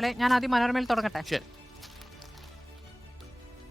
അല്ലെ ഞാൻ ആദ്യം മനോരമയിൽ തുടങ്ങട്ടെ.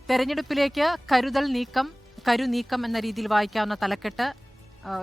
തെരഞ്ഞെടുപ്പിലേക്ക് കരുതൽ നീക്കം കരു നീക്കം എന്ന രീതിയിൽ വായിക്കാവുന്ന തലക്കെട്ട്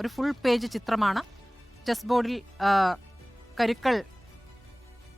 ഒരു ഫുൾ പേജ് ചിത്രമാണ്. ചെസ് ബോർഡിൽ കരുക്കൾ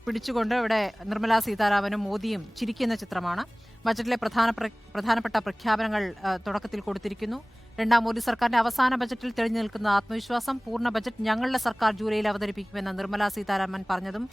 പിടിച്ചുകൊണ്ട് ഇവിടെ നിർമ്മലാ സീതാരാമനും മോദിയും ചിരിക്കുന്ന ചിത്രമാണ്. ബജറ്റിലെ പ്രധാന പ്രധാനപ്പെട്ട പ്രഖ്യാപനങ്ങൾ തുടക്കത്തിൽ കൊടുത്തിരിക്കുന്നു. രണ്ടാം മോദി സർക്കാരിന്റെ അവസാന ബജറ്റിൽ തെളിഞ്ഞു നിൽക്കുന്ന ആത്മവിശ്വാസം പൂർണ ബജറ്റ് ഞങ്ങളുടെ സർക്കാർ ജൂലൈയിൽ അവതരിപ്പിക്കുമെന്ന് നിർമ്മലാ സീതാരാമൻ പറഞ്ഞതും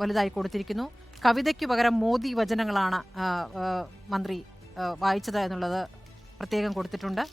വലുതായി കൊടുത്തിരിക്കുന്നു. കവിതയ്ക്ക് പകരം മോദി വചനങ്ങളാണ് മന്ത്രി വായിച്ചത് എന്നുള്ളത് പ്രത്യേകം കൊടുത്തിട്ടുണ്ട്.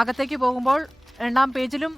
അകത്തേക്ക് പോകുമ്പോൾ രണ്ടാം പേജിലും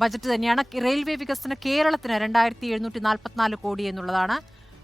ബജറ്റ് തന്നെയാണ്. റെയിൽവേ വികസന കേരളത്തിന് രണ്ടായിരത്തി എഴുന്നൂറ്റി നാൽപ്പത്തിനാല് കോടി എന്നുള്ളതാണ്.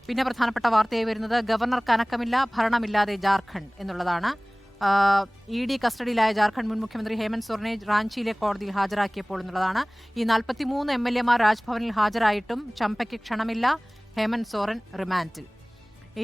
പിന്നെ പ്രധാനപ്പെട്ട വാർത്തയായി വരുന്നത് ഗവർണർ കനക്കമില്ല ഭരണമില്ലാതെ ജാർഖണ്ഡ് എന്നുള്ളതാണ്. ഇ ഡി കസ്റ്റഡിയിലായ ജാർഖണ്ഡ് മുൻ മുഖ്യമന്ത്രി ഹേമന്ത് സോറനെ റാഞ്ചിയിലെ കോടതിയിൽ ഹാജരാക്കിയപ്പോൾ എന്നുള്ളതാണ്. ഈ നാൽപ്പത്തിമൂന്ന് എം എൽ എമാർ രാജ്ഭവനിൽ ഹാജരായിട്ടും ചമ്പയ്ക്ക് ക്ഷണമില്ല. ഹേമന്ത് സോറൻ റിമാൻഡിൽ.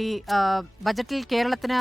ഈ ബജറ്റിൽ കേരളത്തിന്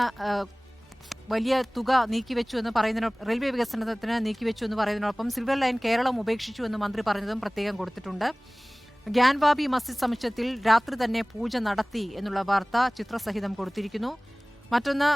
വലിയ തുക നീക്കിവെച്ചു എന്ന് പറയുന്നതിനോ റെയിൽവേ വികസനത്തിന് നീക്കിവെച്ചു എന്ന് പറയുന്നതിനോടൊപ്പം സിൽവർ ലൈൻ കേരളം ഉപേക്ഷിച്ചു എന്ന് മന്ത്രി പറഞ്ഞതും പ്രത്യേകം കൊടുത്തിട്ടുണ്ട്. ഗ്യാൻവാബി മസ്ജിദ് സമുച്ചയത്തിൽ രാത്രി തന്നെ പൂജ നടത്തി എന്നുള്ള വാർത്ത ചിത്രസഹിതം കൊടുത്തിരിക്കുന്നു. മറ്റൊന്ന്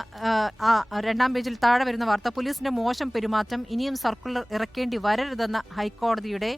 രണ്ടാം പേജിൽ താഴെ വരുന്ന വാർത്ത പോലീസിന്റെ മോശം പെരുമാറ്റം ഇനിയും സർക്കുലർ ഇറക്കേണ്ടി വരരുതെന്ന ഹൈക്കോടതിയുടെ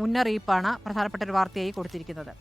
മുന്നറിയിപ്പാണ് പ്രധാനപ്പെട്ട ഒരു വാർത്തയായി കൊടുത്തിരിക്കുന്നത്.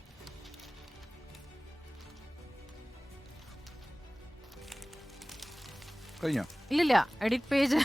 കഴിഞ്ഞോ? ഇല്ലില്ല എഡിറ്റ് പേജ്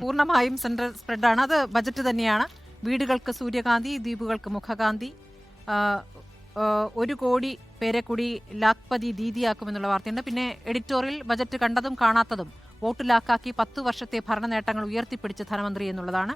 പൂർണമായും സെൻട്രൽ സ്പ്രെഡാണ് അത് ബജറ്റ് തന്നെയാണ്. വീടുകൾക്ക് സൂര്യകാന്തി ദ്വീപുകൾക്ക് മുഖകാന്തി ഒരു കോടി പേരെ കൂടി ലാഖ്പതി ദീദിയാക്കുമെന്നുള്ള വാർത്തയുണ്ട്. പിന്നെ എഡിറ്റോറിയൽ ബജറ്റ് കണ്ടതും കാണാത്തതും വോട്ട് ലാക്കാക്കി പത്ത് വർഷത്തെ ഭരണ നേട്ടങ്ങൾ ഉയർത്തിപ്പിടിച്ച ധനമന്ത്രി എന്നുള്ളതാണ്.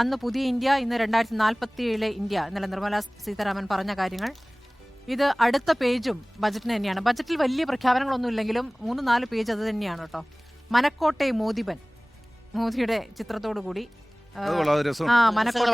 അന്ന് പുതിയ ഇന്ത്യ ഇന്ന് രണ്ടായിരത്തി നാൽപ്പത്തി ഏഴിലെ ഇന്ത്യ ഇന്നലെ നിർമ്മല സീതാരാമൻ പറഞ്ഞ കാര്യങ്ങൾ. ഇത് അടുത്ത പേജും ബജറ്റിന് തന്നെയാണ്. ബജറ്റിൽ വലിയ പ്രഖ്യാപനങ്ങളൊന്നും ഇല്ലെങ്കിലും മൂന്ന് നാല് പേജ് അത് തന്നെയാണ് കേട്ടോ. മനക്കോട്ടെ മോദിബൻ. മോദിയുടെ ചിത്രത്തോടു കൂടി. ആ, മനക്കോട്ടെ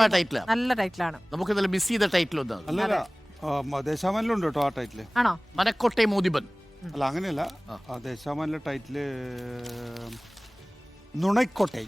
നല്ല ടൈറ്റിലാണ് നമുക്ക് ഇന്നലെ മിസ് ചെയ്ത ടൈറ്റിൽ ഒന്നാണ്. അല്ലല്ല ദേശാമാനിലുണ്ട് കേട്ടോ ആ ടൈറ്റിൽ ആണോ? മനക്കോട്ടെ മോദിബൻ. അല്ല അങ്ങനെയല്ല. ദേശാമാനിലെ ടൈറ്റിൽ നുണക്കോട്ടെ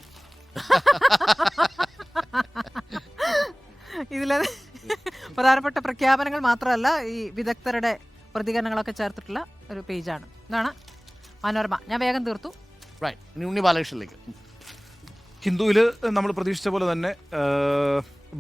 ഇതിലെ പ്രധാനപ്പെട്ട പ്രഖ്യാപനങ്ങൾ മാത്രമല്ല ഈ വിദഗ്ധരുടെ പ്രതികരണങ്ങളൊക്കെ ചേർത്തിട്ടുള്ള ഒരു പേജാണ്. ഇതാണ് മനോരമ. ഞാൻ വേഗം തീർത്തു. ഉണ്ണി ബാലകൃഷ്ണനിലേക്ക്. ഹിന്ദുവിൽ നമ്മൾ പ്രതീക്ഷിച്ച പോലെ തന്നെ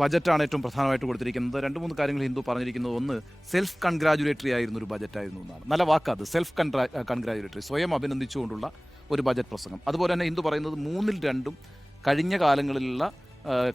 ബജറ്റാണ് ഏറ്റവും പ്രധാനമായിട്ട് കൊടുത്തിരിക്കുന്നത്. രണ്ട് മൂന്ന് കാര്യങ്ങൾ ഹിന്ദു പറഞ്ഞിരിക്കുന്നത്. ഒന്ന് സെൽഫ് കൺഗ്രാജുലേറ്ററി ആയിരുന്ന ഒരു ബജറ്റായിരുന്നു എന്നാണ്. നല്ല വാക്കാത് സെൽഫ് കൺഗ്രാ കൺഗ്രാജുലേറ്ററി സ്വയം അഭിനന്ദിച്ചുകൊണ്ടുള്ള ഒരു ബജറ്റ് പ്രസംഗം. അതുപോലെ തന്നെ ഹിന്ദു പറയുന്നത് മൂന്നിൽ രണ്ടും കഴിഞ്ഞ കാലങ്ങളിലുള്ള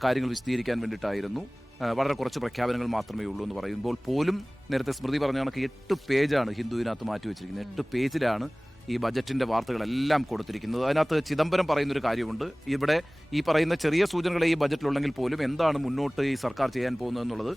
കാര്യങ്ങൾ വിശദീകരിക്കാൻ വേണ്ടിയിട്ടായിരുന്നു. വളരെ കുറച്ച് പ്രഖ്യാപനങ്ങൾ മാത്രമേ ഉള്ളൂ എന്ന് പറയുമ്പോൾ പോലും നേരത്തെ സ്മൃതി പറഞ്ഞ കണക്ക് എട്ട് പേജാണ് ഹിന്ദുവിനകത്ത് മാറ്റി വെച്ചിരിക്കുന്നത്. എട്ട് പേജിലാണ് ഈ ബജറ്റിന്റെ വാർത്തകളെല്ലാം കൊടുത്തിരിക്കുന്നത്. അതിനകത്ത് ചിദംബരം പറയുന്നൊരു കാര്യമുണ്ട്. ഇവിടെ ഈ പറയുന്ന ചെറിയ സൂചനകൾ ഈ ബജറ്റിലുണ്ടെങ്കിൽ പോലും എന്താണ് മുന്നോട്ട് ഈ സർക്കാർ ചെയ്യാൻ പോകുന്നത് എന്നുള്ളത്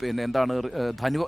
പിന്നെ എന്താണ് ധനി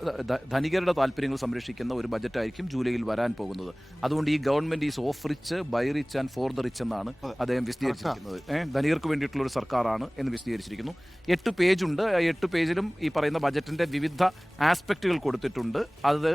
ധനികരുടെ താല്പര്യങ്ങൾ സംരക്ഷിക്കുന്ന ഒരു ബജറ്റായിരിക്കും ജൂലൈയിൽ വരാൻ പോകുന്നത്. അതുകൊണ്ട് ഈ government is of rich by rich and for the rich എന്നാണ് അദ്ദേഹം വിശദീകരിച്ചിരിക്കുന്നത്. ധനികർക്ക് വേണ്ടിയിട്ടുള്ള ഒരു സർക്കാരാണ് എന്ന് വിശദീകരിച്ചിരിക്കുന്നു. എട്ട് പേജുണ്ട് എട്ട് പേജിലും ഈ പറയുന്ന ബജറ്റിന്റെ വിവിധ ആസ്പെക്റ്റുകൾ കൊടുത്തിട്ടുണ്ട്. അത്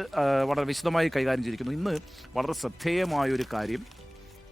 വളരെ വിശദമായി കൈകാര്യം ചെയ്തിരിക്കുന്നു. ഇന്ന് വളരെ ശ്രദ്ധേയമായ ഒരു കാര്യം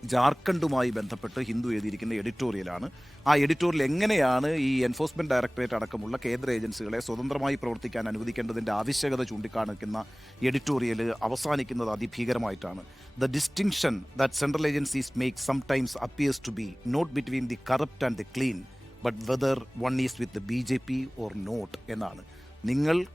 ജാർഖണ്ഡുമായി ബന്ധപ്പെട്ട് ഹിന്ദു എഴുതിയിരിക്കുന്ന എഡിറ്റോറിയലാണ്. ആ എഡിറ്റോറിയൽ എങ്ങനെയാണ് ഈ എൻഫോഴ്സ്മെന്റ് ഡയറക്ടറേറ്റ് അടക്കമുള്ള കേന്ദ്ര ഏജൻസികളെ സ്വതന്ത്രമായി പ്രവർത്തിക്കാൻ അനുവദിക്കേണ്ടതിന്റെ ആവശ്യകത ചൂണ്ടിക്കാണിക്കുന്ന എഡിറ്റോറിയൽ അവസാനിക്കുന്നത് അതിഭീകരമായിട്ടാണ്. The distinction that central agencies make some times appears to be not between the corrupt and the clean but whether one is with B J P or not എന്നാണ്. നിങ്ങൾ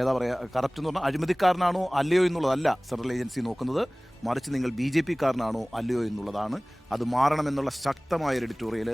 ഏതാ പറയുക കറപ്റ്റ് എന്ന് പറഞ്ഞാൽ അഴിമതിക്കാരനാണോ അല്ലയോ എന്നുള്ളതല്ല സെൻട്രൽ ഏജൻസി നോക്കുന്നത്. മറിച്ച് നിങ്ങൾ ബി ജെ പിക്കാരനാണോ അല്ലയോ എന്നുള്ളതാണ്. അത് മാറണമെന്നുള്ള ശക്തമായ ഒരു എഡിറ്റോറിയൽ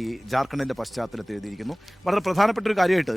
ഈ ജാർഖണ്ഡിന്റെ പശ്ചാത്തലത്തിൽ എഴുതിയിരിക്കുന്നു. വളരെ പ്രധാനപ്പെട്ട ഒരു കാര്യമായിട്ട്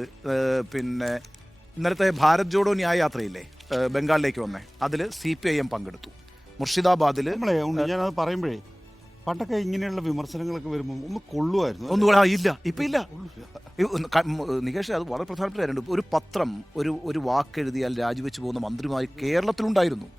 പിന്നെ ഇന്നലത്തെ ഭാരത് ജോഡോ ന്യായ യാത്രയില്ലേ ബംഗാളിലേക്ക് വന്നേ അതിൽ സി പി ഐ എം പങ്കെടുത്തു. മുർഷിദാബാദിൽ ഞാനത് പറയുമ്പോഴേ പണ്ടൊക്കെ ഇങ്ങനെയുള്ള വിമർശനങ്ങളൊക്കെ വരുമ്പോൾ ഒന്ന് കൊള്ളുമായിരുന്നു ഒന്നും ഇല്ല ഇപ്പം ഇല്ല. നികേഷ് അത് വളരെ പ്രധാനപ്പെട്ട കാര്യമുണ്ട്. ഒരു പത്രം ഒരു ഒരു വാക്കെഴുതിയാൽ രാജിവെച്ച് പോകുന്ന മന്ത്രിമാർ കേരളത്തിലുണ്ടായിരുന്നു.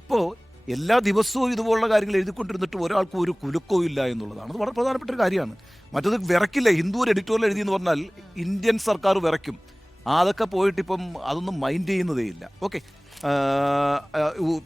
ഇപ്പോൾ എല്ലാ ദിവസവും ഇതുപോലുള്ള കാര്യങ്ങൾ എഴുതിക്കൊണ്ടിരുന്നിട്ട് ഒരാൾക്കും ഒരു കുലുക്കവും ഇല്ല എന്നുള്ളതാണ്. അത് വളരെ പ്രധാനപ്പെട്ട ഒരു കാര്യമാണ്. മറ്റത് വിറക്കില്ല? ഹിന്ദു ഒരു എഡിറ്റോറിയൽ എഴുതി എന്ന് പറഞ്ഞാൽ ഇന്ത്യൻ സർക്കാർ വിറയ്ക്കും. അതൊക്കെ പോയിട്ട് ഇപ്പം അതൊന്നും മൈൻഡ് ചെയ്യുന്നതേ ഇല്ല ഓക്കെ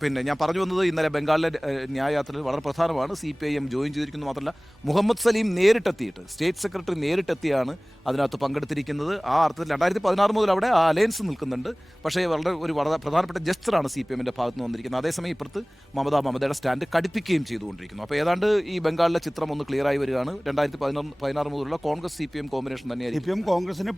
പിന്നെ ഞാൻ പറഞ്ഞു വന്നത് ഇന്നലെ ബംഗാളിലെ ന്യായയാത്രയിൽ വളരെ പ്രധാനമാണ്. C P I M join ചെയ്തിരിക്കുന്നു മാത്രമല്ല മുഹമ്മദ് സലീം നേരിട്ടെത്തിയിട്ട് സ്റ്റേറ്റ് സെക്രട്ടറി നേരിട്ടെത്തിയാണ് അതിനകത്ത് പങ്കെടുത്തിരിക്കുന്നത്. ആ അർത്ഥത്തിൽ രണ്ടായിരത്തി പതിനാറ് മുതൽ അവിടെ ആ അലയൻസ് നിൽക്കുന്നുണ്ട്. പക്ഷേ വളരെ ഒരു വളരെ പ്രധാനപ്പെട്ട ജസ്റ്ററാണ് സി പി എമ്മിന്റെ ഭാഗത്ത് നിന്ന് വന്നിരിക്കുന്നത് അതേസമയം ഇപ്പുറത്ത് മമത മമതയുടെ സ്റ്റാൻഡ് കടുപ്പിക്കുകയും ചെയ്തുകൊണ്ടിരിക്കുന്നു. അപ്പോൾ ഏതാണ്ട് ഈ ബംഗാളിലെ ചിത്രം ഒന്ന് ക്ലിയർ ആയി വരികയാണ്. രണ്ടായിരത്തി പതിനാറ് പതിനാറ് മുതലുള്ള Congress C P M combination തന്നെയായിരിക്കും. കോൺഗ്രസിനെ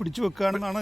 പിടിച്ചു വെക്കുകയാണെന്നാണ്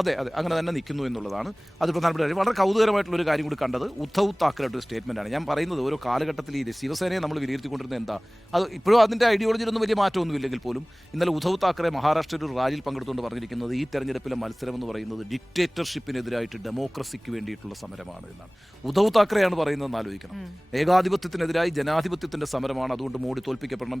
അതെ അതെ അങ്ങനെ തന്നെ നിൽക്കുന്നു എന്നുള്ളതാണ്. അത് പ്രധാനപ്പെട്ട കാര്യം. വളരെ കൗതുകരമായിട്ടുള്ള ഒരു കാര്യം കൂടി കണ്ടത് ഉദ്ധവ് താക്കറയുടെ ഒരു സ്റ്റേറ്റ്മെന്റ് ആണ്. ഞാൻ പറയുന്നത് ഓരോ കാലഘട്ടത്തിൽ ഈ ശിവസേനയെ നമ്മൾ വിലയിരുത്തിക്കൊണ്ടിരുന്നത് എന്താ? അത് ഇപ്പോഴും അതിന്റെ ഐഡിയോളജിയിലൊന്നും വലിയ മാറ്റമൊന്നും ഇല്ലെങ്കിൽ പോലും ഇന്നലെ ഉദ്ധവ് താക്കറെ മഹാരാഷ്ട്രയിൽ ഒരു റാലിയിൽ പങ്കെടുത്തുകൊണ്ട് പറഞ്ഞിരിക്കുന്നത് ഈ തെരഞ്ഞെടുപ്പിലെ മത്സരം എന്ന് പറയുന്നത് ഡിക്റ്റേറ്റർഷിപ്പിനെതിരായിട്ട് ഡെമോക്രസിക്ക് വേണ്ടിയിട്ടുള്ള സമരമാണ് എന്നാണ്. ഉദ്ധവ് താക്കറെയാണ് പറയുന്നതെന്ന് ആലോചിക്കണം. ഏകാധിപത്യത്തിനെതിരായി ജനാധിപത്യത്തിന്റെ സമരമാണ് അതുകൊണ്ട് മോഡി തോൽപ്പിക്കപ്പെടണം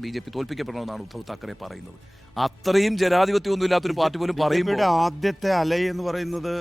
ബി ജെ പി തോൽപ്പിക്കപ്പെടണമെന്നാണ് ഉദ്ധവ് താക്കറെ പറയുന്നത്. അത്രയും ജനാധിപത്യമൊന്നും ഇല്ലാത്തൊരു പാർട്ടി പോലും പറയുമ്പോൾ ആദ്യത്തെ അലൈ എന്ന് പറയുന്നത്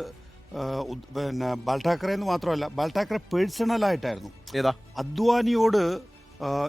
പിന്നെ ബാൽഠാക്കറെ എന്ന് മാത്രമല്ല ബാൽഠാക്കറെ പേഴ്സണലായിട്ടായിരുന്നു ഏതാ? അദ്വാനിയോട്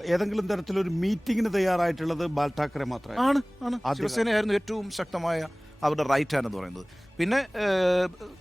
ഏതെങ്കിലും തരത്തിലൊരു മീറ്റിംഗിന് തയ്യാറായിട്ടുള്ളത് ബാൽഠാക്കറെ മാത്രമേ ആണ് ആണ്. ശിവസേനയായിരുന്നു ഏറ്റവും ശക്തമായ അവരുടെ റൈറ്റ് ഹാൻഡ് എന്ന് പറയുന്നത്. പിന്നെ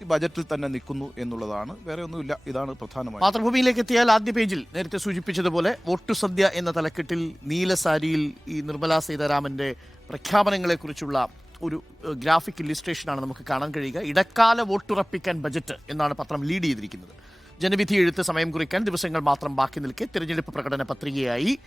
ബജറ്റിൽ തന്നെ നിൽക്കുന്നു എന്നുള്ളതാണ്. വേറെ ഒന്നുമില്ല. ഇതാണ് പ്രധാനമായി. മാതൃഭൂമിയിലേക്ക് എത്തിയാൽ ആദ്യ പേജിൽ നേരത്തെ സൂചിപ്പിച്ചതുപോലെ വോട്ടു സദ്യ എന്ന തലക്കെട്ടിൽ നീലസാരിയിൽ ഈ നിർമ്മലാ സീതാരാമന്റെ പ്രഖ്യാപനങ്ങളെക്കുറിച്ചുള്ള ഒരു ഗ്രാഫിക് ഇല്ലിസ്ട്രേഷനാണ് നമുക്ക് കാണാൻ കഴിയുക. ഇടക്കാല വോട്ടുറപ്പിക്കാൻ ബജറ്റ് എന്നാണ് പത്രം ലീഡ് ചെയ്തിരിക്കുന്നത്. ജനവിധി എഴുത്ത് സമയം കുറിക്കാൻ ദിവസങ്ങൾ മാത്രം ബാക്കി നിൽക്കെ തിരഞ്ഞെടുപ്പ് പ്രകടന പത്രികയായി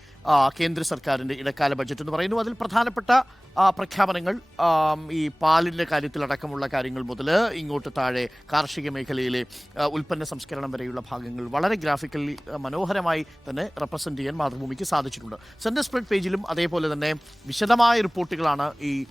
കേന്ദ്ര സർക്കാരിന്റെ ഇടക്കാല ബജറ്റ് എന്ന് പറയുന്നു. അതിൽ പ്രധാനപ്പെട്ട പ്രഖ്യാപനങ്ങൾ ഈ പാലിന്റെ കാര്യത്തിലടക്കമുള്ള കാര്യങ്ങൾ മുതൽ ഇങ്ങോട്ട് താഴെ കാർഷിക മേഖലയിലെ ഉൽപ്പന്ന സംസ്കരണം വരെയുള്ള ഭാഗങ്ങൾ വളരെ ഗ്രാഫിക്കലി മനോഹരമായി തന്നെ റെപ്രസെന്റ് ചെയ്യാൻ മാതൃഭൂമിക്ക് സാധിച്ചിട്ടുണ്ട്. സെന്റർ സ്പ്രെഡ് പേജിലും അതേപോലെ തന്നെ വിശദമായ റിപ്പോർട്ടുകളാണ് ഈ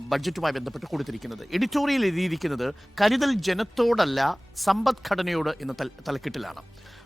ബഡ്ജറ്റുമായി ബന്ധപ്പെട്ട് കൊടുത്തിരിക്കുന്നത്. എഡിറ്റോറിയൽ എഴുതിയിരിക്കുന്നത് കരുതൽ ജനത്തോടല്ല സമ്പദ്ഘടനയോട് എന്ന തല- തലക്കെട്ടിലാണ്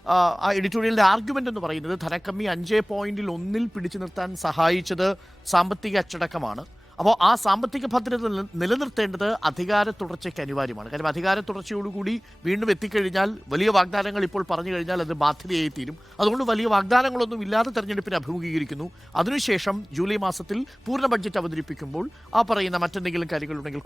ആ, എഡിറ്റോറിയലിന്റെ ആർഗ്യുമെന്റ് എന്ന് പറയുന്നത് ധനക്കമ്മി അഞ്ച് പോയിന്റിൽ ഒന്നിൽ പിടിച്ചു നിർത്താൻ സഹായിച്ചത് സാമ്പത്തിക അച്ചടക്കമാണ്. അപ്പോൾ ആ സാമ്പത്തിക ഭദ്രത നിലനിർത്തേണ്ടത് അധികാര തുടർച്ചയ്ക്ക് അനിവാര്യമാണ്. കാര്യം അധികാര തുടർച്ചയോടുകൂടി വീണ്ടും എത്തിക്കഴിഞ്ഞാൽ വലിയ വാഗ്ദാനങ്ങൾ ഇപ്പോൾ പറഞ്ഞു കഴിഞ്ഞാൽ അത് ബാധ്യതയായി തീരും. അതുകൊണ്ട് വലിയ വാഗ്ദാനങ്ങളൊന്നും ഇല്ലാതെ തെരഞ്ഞെടുപ്പിനെ അഭിമുഖീകരിക്കുന്നു. അതിനുശേഷം ജൂലൈ മാസത്തിൽ പൂർണ ബഡ്ജറ്റ് അവതരിപ്പിക്കുമ്പോൾ ആ പറയുന്ന മറ്റെന്തെങ്കിലും കാര്യങ്ങളുണ്ടെങ്കിൽ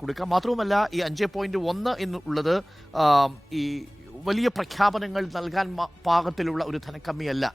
കൊടുക്കാം. മാത്രവുമല്ല ഈ അഞ്ച് പോയിന്റ് ഒന്ന് എന്നുള്ളത് ഈ വലിയ പ്രഖ്യാപനങ്ങൾ നൽകാൻ പാകത്തിലുള്ള ഒരു ധനക്കമ്മിയല്ല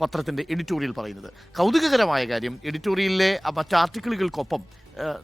പത്രത്തിന്റെ എഡിറ്റോറിയൽ പറയുന്നത്. കൗതുകകരമായ കാര്യം എഡിറ്റോറിയലിലെ മറ്റ് ആർട്ടിക്കിളുകൾക്കൊപ്പം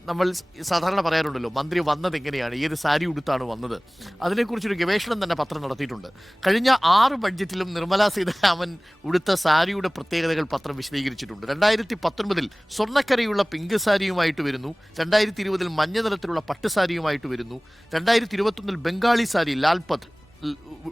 നമ്മൾ സാധാരണ പറയാറുണ്ടല്ലോ മന്ത്രി വന്നത് എങ്ങനെയാണ് ഏത് സാരി ഉടുത്താണ് വന്നത്. അതിനെക്കുറിച്ചൊരു ഗവേഷണം തന്നെ പത്രം നടത്തിയിട്ടുണ്ട്. കഴിഞ്ഞ ആറ് ബഡ്ജറ്റിലും നിർമ്മലാ സീതാരാമൻ ഉടുത്ത സാരിയുടെ പ്രത്യേകതകൾ പത്രം വിശദീകരിച്ചിട്ടുണ്ട്. രണ്ടായിരത്തി പത്തൊൻപതിൽ സ്വർണക്കരയുള്ള പിങ്ക് സാരിയുമായിട്ട് വരുന്നു. രണ്ടായിരത്തി ഇരുപതിൽ മഞ്ഞ നിറത്തിലുള്ള പട്ട് സാരിയുമായിട്ട് വരുന്നു. രണ്ടായിരത്തി ഇരുപത്തൊന്നിൽ ബംഗാളി സാരി ലാൽപത്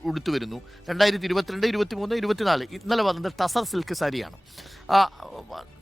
ഉടുത്തു വരുന്നു. രണ്ടായിരത്തി ഇരുപത്തിരണ്ട് ഇരുപത്തി മൂന്ന് ഇരുപത്തിനാല് ഇന്നലെ വന്നത് ടസർ സിൽക്ക് സാരിയാണ്.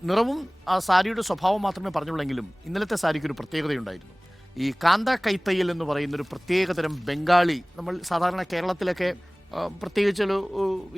നിറവും ആ സാരിയുടെ സ്വഭാവം മാത്രമേ പറഞ്ഞുള്ളെങ്കിലും ഇന്നലത്തെ സാരിക്ക് ഒരു പ്രത്യേകതയുണ്ടായിരുന്നു. ഈ കാന്ത കൈത്തയ്യൽ എന്ന് പറയുന്നൊരു പ്രത്യേകതരം ബംഗാളി നമ്മൾ സാധാരണ കേരളത്തിലൊക്കെ ആ, പ്രത്യേകിച്ച്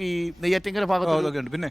ഈ നെയ്യാറ്റിങ്കര ഭാഗത്ത് പിന്നെ?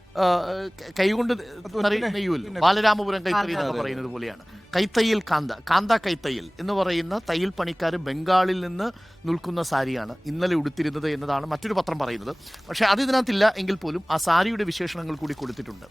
കൈകൊണ്ട് പിന്നെ. ബാലരാമപുരം കൈത്തറി എന്നൊക്കെ പറയുന്നത് പോലെയാണ്. കൈത്തയ്യൽ കാന്ത. കാന്ത കൈത്തയ്യൽ എന്ന് പറയുന്ന തയ്യൽ പണിക്കാർ ബംഗാളിൽ നിന്ന് നിൽക്കുന്ന സാരിയാണ് ഇന്നലെ ഉടുത്തിരുന്നത് എന്നതാണ് മറ്റൊരു പത്രം പറയുന്നത്. പക്ഷേ അത് ഇതിനകത്തില്ല എങ്കിൽ പോലും ആ സാരിയുടെ വിശേഷണങ്ങൾ കൂടി കൊടുത്തിട്ടുണ്ട്.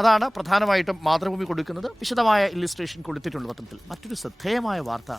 അതാണ് പ്രധാനമായിട്ടും മാതൃഭൂമി കൊടുക്കുന്നത്. വിശദമായ ഇല്ലിസ്ട്രേഷൻ കൊടുത്തിട്ടുണ്ട് പത്രത്തിൽ. മറ്റൊരു ശ്രദ്ധേയമായ വാർത്ത.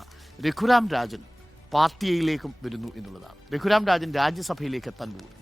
രഘുരാം രാജൻ പാർട്ടിയിലേക്കും വരുന്നു എന്നുള്ളതാണ് രഘുരാം രാജൻ രാജ്യസഭയിലേക്ക് എത്താൻ പോകുന്നു.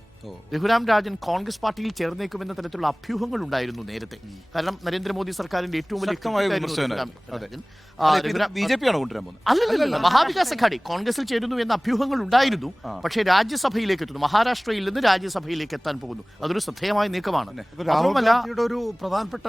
രഘുരാം രാജൻ കോൺഗ്രസ് പാർട്ടിയിൽ ചേർന്നേക്കുമെന്ന തരത്തിലുള്ള അഭ്യൂഹങ്ങൾ ഉണ്ടായിരുന്നു നേരത്തെ. കാരണം നരേന്ദ്രമോദി സർക്കാരിന്റെ ഏറ്റവും വലിയ അല്ലല്ല മഹാവികാസ് അഘാടി കോൺഗ്രസിൽ ചേരുന്നു എന്ന അഭ്യൂഹങ്ങൾ ഉണ്ടായിരുന്നു പക്ഷേ രാജ്യസഭയിലേക്ക് എത്തുന്നു. മഹാരാഷ്ട്രയിൽ നിന്ന് രാജ്യസഭയിലേക്ക് എത്താൻ പോകുന്നു. അതൊരു ശ്രദ്ധേയമായ നീക്കമാണ്. ഒരു പ്രധാനപ്പെട്ട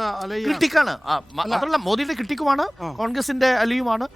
ക്രിട്ടിക്കാണ്. മാത്രമല്ല മോദിയുടെ ക്രിട്ടിക്കുമാണ് കോൺഗ്രസിന്റെ അലിയുമാണ്.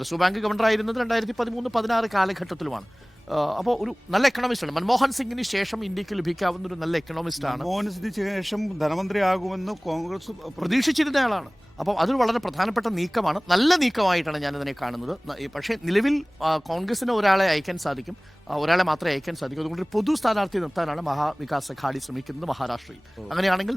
റിസർവ് ബാങ്ക് ഗവർണർ ആയിരുന്നത് രണ്ടായിരത്തി പതിമൂന്ന് പതിനാറ് കാലഘട്ടത്തിലുമാണ്. അപ്പോൾ ഒരു നല്ല എക്കണോമിസ്റ്റ് ആണ്. മൻമോഹൻ സിംഗിന് ശേഷം ഇന്ത്യയ്ക്ക് ലഭിക്കാവുന്ന ഒരു നല്ല എക്കണോമിസ്റ്റ് ആണ്. മൻമോഹൻസിന് ശേഷം ധനമന്ത്രിയാകുമെന്ന് കോൺഗ്രസ് പ്ര- പ്രതീക്ഷിച്ചിരുന്ന ആളാണ്. അപ്പോൾ അതൊരു വളരെ പ്രധാനപ്പെട്ട നീക്കമാണ്. നല്ല നീക്കമായിട്ടാണ് ഞാനതിനെ കാണുന്നത്. പക്ഷേ നിലവിൽ കോൺഗ്രസിന് ഒരാളെ അയക്കാൻ സാധിക്കും. ഒരാളെ മാത്രമേ അയക്കാൻ സാധിക്കൂ. അതുകൊണ്ട് ഒരു പൊതു സ്ഥാനാർത്ഥി നിർത്താനാണ് മഹാവികാസ് അഘാടി ശ്രമിക്കുന്നത് മഹാരാഷ്ട്രയിൽ. അങ്ങനെയാണെങ്കിൽ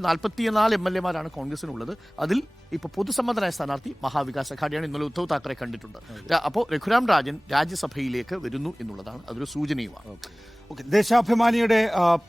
നാൽപ്പത്തിനാല് എം എൽ എമാരാണ് കോൺഗ്രസിനുള്ളത്. അതിൽ ഇപ്പോൾ പൊതുസമ്മതനായ സ്ഥാനാർത്ഥി മഹാവികാസ് അഘാടിയാണ് ഇന്നലെ ഉദ്ധവ് താക്കറെ കണ്ടിട്ടുണ്ട്. അപ്പോൾ രഘുരാം രാജൻ രാജ്യസഭയിലേക്ക് വരുന്നു എന്നുള്ളതാണ് അതൊരു സൂചനയുമാണ്. ഓക്കെ. ദേശാഭിമാനിയുടെ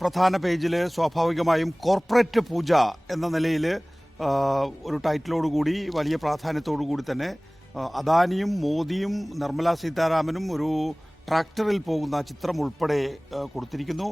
പ്രധാന പേജിൽ സ്വാഭാവികമായും കോർപ്പറേറ്റ് പൂജ എന്ന നിലയിൽ ഒരു ടൈറ്റിലോടുകൂടി വലിയ പ്രാധാന്യത്തോടു കൂടി തന്നെ അദാനിയും മോദിയും നിർമ്മലാ സീതാരാമനും ഒരു ട്രാക്ടറിൽ പോകുന്ന ചിത്രം ഉൾപ്പെടെ കൊടുത്തിരിക്കുന്നു.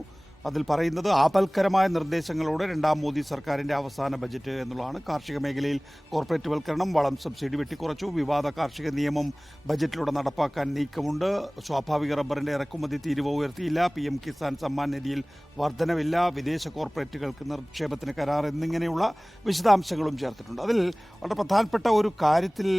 അതിൽ പറയുന്നത് ആപൽക്കരമായ നിർദ്ദേശങ്ങളോടെ രണ്ടാം മോദി സർക്കാരിന്റെ അവസാന ബജറ്റ് എന്നുള്ളതാണ്. കാർഷിക മേഖലയിൽ കോർപ്പറേറ്റ് വൽക്കരണം വളം സബ്സിഡി വെട്ടിക്കുറച്ചു വിവാദ കാർഷിക നിയമം ബജറ്റിലൂടെ നടപ്പാക്കാൻ നീക്കമുണ്ട്. സ്വാഭാവിക റബ്ബറിന്റെ ഇറക്കുമതി തീരുവ ഉയർത്തിയില്ല. പി എം കിസാൻ സമ്മാൻ നിധിയിൽ വർധനവില്ല. വിദേശ കോർപ്പറേറ്റുകൾക്ക് നിക്ഷേപത്തിന് കരാർ എന്നിങ്ങനെയുള്ള വിശദാംശങ്ങളും ചേർത്തിട്ടുണ്ട്. അതിൽ വളരെ പ്രധാനപ്പെട്ട ഒരു കാര്യത്തിൽ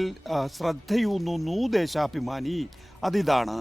ശ്രദ്ധയൂന്നുന്നു ദേശാഭിമാനി. അതിതാണ്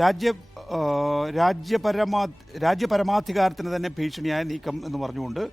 രാജ്യ രാജ്യപരമാ രാജ്യപരമാധികാരത്തിന് തന്നെ ഭീഷണിയായ നീക്കം എന്ന് പറഞ്ഞുകൊണ്ട്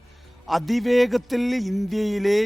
അതിവേഗത്തിൽ ഇന്ത്യയിലെ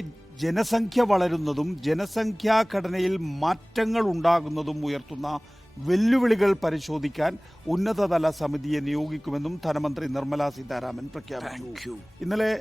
ജനസംഖ്യ വളരുന്നതും ജനസംഖ്യാ ഘടനയിൽ മാറ്റങ്ങൾ ഉണ്ടാകുന്നതും ഉയർത്തുന്ന വെല്ലുവിളികൾ പരിശോധിക്കാൻ ഉന്നതതല സമിതിയെ നിയോഗിക്കുമെന്നും ധനമന്ത്രി നിർമ്മല സീതാരാമൻ പ്രഖ്യാപിച്ചു. ഇന്നലെ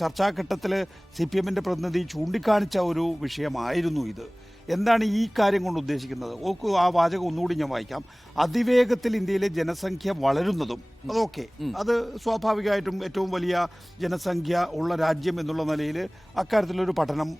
ചർച്ചാഘട്ടത്തിൽ സി പി എമ്മിന്റെ പ്രതിനിധി ചൂണ്ടിക്കാണിച്ച ഒരു വിഷയമായിരുന്നു ഇത്. എന്താണ് ഈ കാര്യം കൊണ്ട് ഉദ്ദേശിക്കുന്നത്? ഓക്കു ആ വാചകം ഒന്നുകൂടി ഞാൻ വായിക്കാം. അതിവേഗത്തിൽ ഇന്ത്യയിലെ ജനസംഖ്യ വളരുന്നതും അതൊക്കെ അത് സ്വാഭാവികമായിട്ടും ഏറ്റവും വലിയ ജനസംഖ്യ ഉള്ള രാജ്യം എന്നുള്ള നിലയിൽ അക്കാര്യത്തിലൊരു പഠനം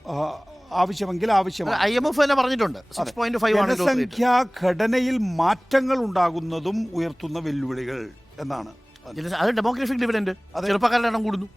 ആവശ്യമെങ്കിൽ ആവശ്യമാണ്. ഐ എം എഫ് തന്നെ പറഞ്ഞിട്ടുണ്ട്. ജനസംഖ്യാ ഘടനയിൽ മാറ്റങ്ങൾ ഉണ്ടാകുന്നതും ഉയർത്തുന്ന വെല്ലുവിളികൾ എന്നാണ്. അത് ഡെമോഗ്രഫിക് ഡിവിഡൻഡ് ചെറുപ്പക്കാരുടെ എണ്ണം കൂടുന്നു.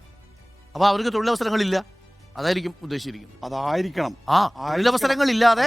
അപ്പോൾ അവർക്ക് തൊഴിലവസരങ്ങളില്ല. അതായിരിക്കും ഉദ്ദേശിച്ചിരിക്കുന്നത്. അതായിരിക്കണം. ആ തൊഴിലവസരങ്ങൾ ഇല്ലാതെ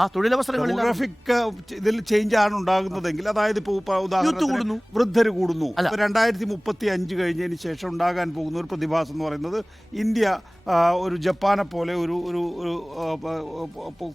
ആ തൊഴിലവസരങ്ങൾ ഡെമോഗ്രാഫിക് ഇതിൽ ചേഞ്ച് ആണ് ഉണ്ടാകുന്നതെങ്കിൽ അതായത് ഇപ്പോൾ ഉദാഹരണം. വൃദ്ധർ കൂടുന്നു. ഇപ്പോൾ രണ്ടായിരത്തി മുപ്പത്തി അഞ്ച് കഴിഞ്ഞതിന് ശേഷം ഉണ്ടാകാൻ പോകുന്ന ഒരു പ്രതിഭാസം എന്ന് പറയുന്നത് ഇന്ത്യ ഒരു ജപ്പാനെ പോലെ ഒരു ഒരു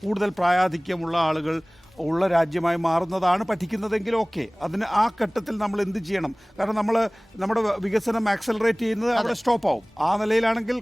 കൂടുതൽ പ്രായാധിക്യമുള്ള ആളുകൾ ഉള്ള രാജ്യമായി മാറുന്നതാണ് പഠിക്കുന്നതെങ്കിൽ ഓക്കെ. അതിന് ആ ഘട്ടത്തിൽ നമ്മൾ എന്ത് ചെയ്യണം? കാരണം നമ്മൾ നമ്മുടെ വികസനം ആക്സലറേറ്റ് ചെയ്യുന്നത് അവിടെ സ്റ്റോപ്പ് ആവും. ആ നിലയിലാണെങ്കിൽ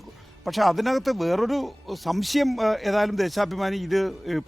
പക്ഷെ അതിനകത്ത് വേറൊരു സംശയം ഏതായാലും ദേശാഭിമാനി ഇത്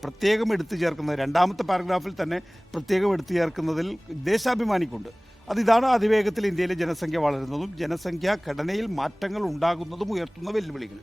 പ്രത്യേകം എടുത്തു ചേർക്കുന്നത് രണ്ടാമത്തെ പാരഗ്രാഫിൽ തന്നെ പ്രത്യേകം എടുത്തു ചേർക്കുന്നതിൽ ദേശാഭിമാനിക്കുണ്ട്. അതിതാണ് അതിവേഗത്തിൽ ഇന്ത്യയിലെ ജനസംഖ്യ വളരുന്നതും ജനസംഖ്യാ ഘടനയിൽ മാറ്റങ്ങൾ ഉണ്ടാകുന്നതും ഉയർത്തുന്ന വെല്ലുവിളികൾ.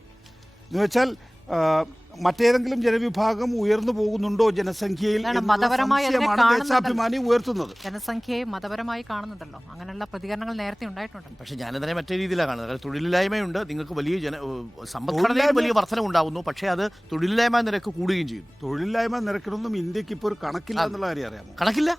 എന്ന് വെച്ചാൽ ആ, മറ്റേതെങ്കിലും ജനവിഭാഗം ഉയർന്നു പോകുന്നുണ്ടോ ജനസംഖ്യയിൽ. ദേശാഭിമാനി ഉയർത്തുന്നത്. ജനസംഖ്യയെ മതപരമായി കാണുന്നുണ്ടല്ലോ. അങ്ങനെയുള്ള പ്രതികരണങ്ങൾ നേരത്തെ ഉണ്ടായിട്ടുണ്ട് പക്ഷെ ഞാനതിനെ മറ്റേ രീതിയിലാണ് കാണുന്നത്. അതായത് തൊഴിലില്ലായ്മയുണ്ട് നിങ്ങൾക്ക് വലിയ ജന സമ്പദ്ഘടനയിൽ വലിയ വർധന ഉണ്ടാവുന്നു പക്ഷേ അത് തൊഴിലില്ലായ്മ നിരക്ക് കൂടുകയും ചെയ്യും തൊഴിലില്ലായ്മ നിരക്കിനൊന്നും ഇന്ത്യയ്ക്ക് ഇപ്പോൾ ഒരു കണക്കില്ല എന്നുള്ള കാര്യം അറിയാമോ? കണക്കില്ല?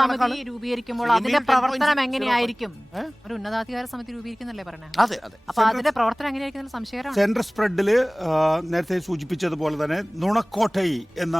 സമിതി രൂപീകരിക്കുമ്പോൾ അതിന്റെ പ്രവർത്തനം എങ്ങനെയായിരിക്കും? ഒരു ഉന്നതാധികാര സമിതി രൂപീകരിക്കുന്നല്ലേ പറഞ്ഞത് അതെ അതെ. അപ്പൊ അതിന്റെ പ്രവർത്തനം എങ്ങനെയായിരിക്കും സംശയം സംശയമാണ് സെൻട്രൽ സ്പ്രെഡിൽ നേരത്തെ സൂചിപ്പിച്ചതുപോലെ തന്നെ നുണക്കോട്ടൈ എന്ന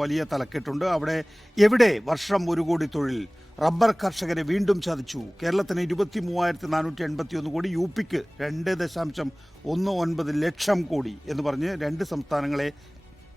വലിയ തലക്കെട്ടുണ്ട്. അവിടെ എവിടെ വർഷം ഒരു കോടി തൊഴിൽ? റബ്ബർ കർഷകരെ വീണ്ടും ചതിച്ചു. കേരളത്തിന് ഇരുപത്തി മൂവായിരത്തി നാനൂറ്റി എൺപത്തി ഒന്ന് കോടി യു പിക്ക് രണ്ട് ദശാംശം ഒന്ന് ഒൻപത് ലക്ഷം കോടി എന്ന് പറഞ്ഞ് രണ്ട് സംസ്ഥാനങ്ങളെ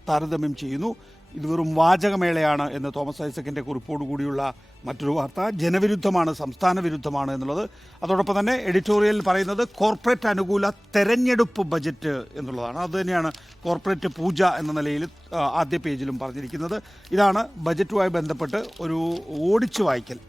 താരതമ്യം ചെയ്യുന്നു. ഇത് വെറും വാചകമേളയാണ് എന്ന് തോമസ് ഐസക്കിന്റെ കൂടിയുള്ള മറ്റൊരു വാർത്ത. ജനവിരുദ്ധമാണ് സംസ്ഥാന വിരുദ്ധമാണ് എന്നുള്ളത്. അതോടൊപ്പം തന്നെ എഡിറ്റോറിയലിൽ പറയുന്നത് കോർപ്പറേറ്റ് അനുകൂല തെരഞ്ഞെടുപ്പ് ബജറ്റ് എന്നുള്ളതാണ്. അതുതന്നെയാണ് കോർപ്പറേറ്റ് പൂജ എന്ന നിലയിൽ ആദ്യ പേജിലും പറഞ്ഞിരിക്കുന്നത്. ഇതാണ് ബജറ്റുമായി ബന്ധപ്പെട്ട് ഒരു ഓടിച്ചു വായിക്കൽ.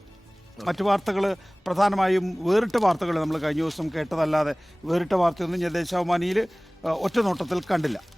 മറ്റു വാർത്തകൾ പ്രധാനമായും വേറിട്ട വാർത്തകൾ നമ്മൾ കഴിഞ്ഞ ദിവസം കേട്ടതല്ലാതെ വേറിട്ട വാർത്തയൊന്നും ഞാൻ ദേശാഭിമാനിയിൽ ഒറ്റ നോട്ടത്തിൽ കണ്ടില്ല.